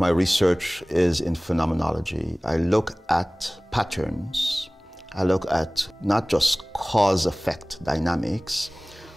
My research is in phenomenology. I look at patterns. I look at not just cause effect dynamics,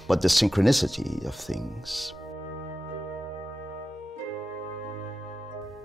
but the synchronicity of things.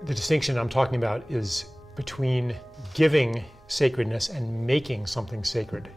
The distinction I'm talking about is between giving sacredness and making something sacred.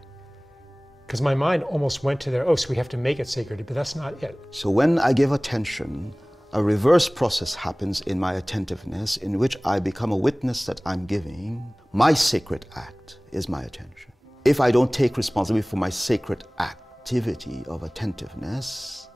Because my mind almost went to there, oh, so we have to make it sacred, but that's not it. So when I give attention, a reverse process happens in my attentiveness in which I become a witness that I'm giving. My sacred act is my attention. If I don't take responsibility for my sacred activity of attentiveness,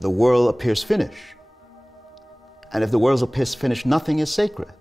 the world appears finished. And if the world appears finished, nothing is sacred.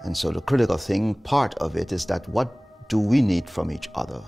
And so the critical thing, part of it, is that what do we need from each other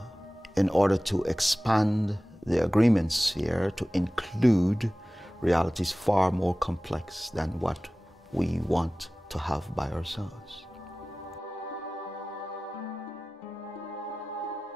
in order to expand the agreements here to include realities far more complex than what we want to have by ourselves.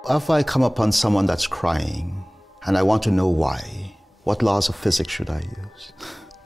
If I come upon someone that's crying and I want to know why, what laws of physics should I use?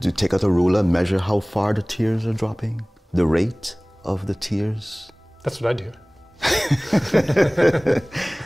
Do you take out a ruler and measure how far the tears are dropping? The rate of the tears? That's what I do.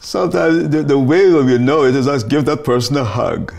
Sometimes the, the way of you know it is just give that person a hug.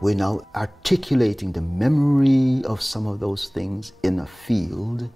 We're now articulating the memory of some of those things in a field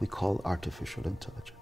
we call artificial intelligence.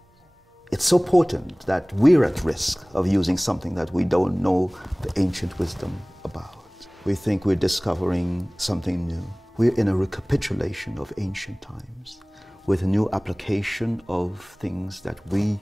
It's so potent that we're at risk of using something that we don't know the ancient wisdom about. We think we're discovering something new. We're in a recapitulation of ancient times with a new application of things that we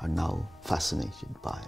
are now fascinated by.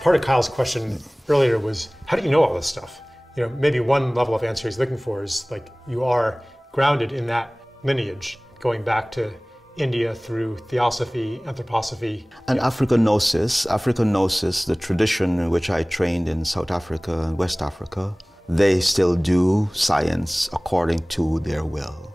Part of Kyle's question earlier was, how do you know all this stuff? You know, maybe one level of answer he's looking for is like you are grounded in that lineage, going back to India through theosophy, anthroposophy. And African gnosis, Africanosis, Africanosis, the tradition in which I trained in South Africa and West Africa, they still do science according to their will,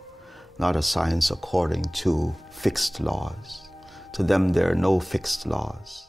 not a science according to fixed laws. To them, there are no fixed laws.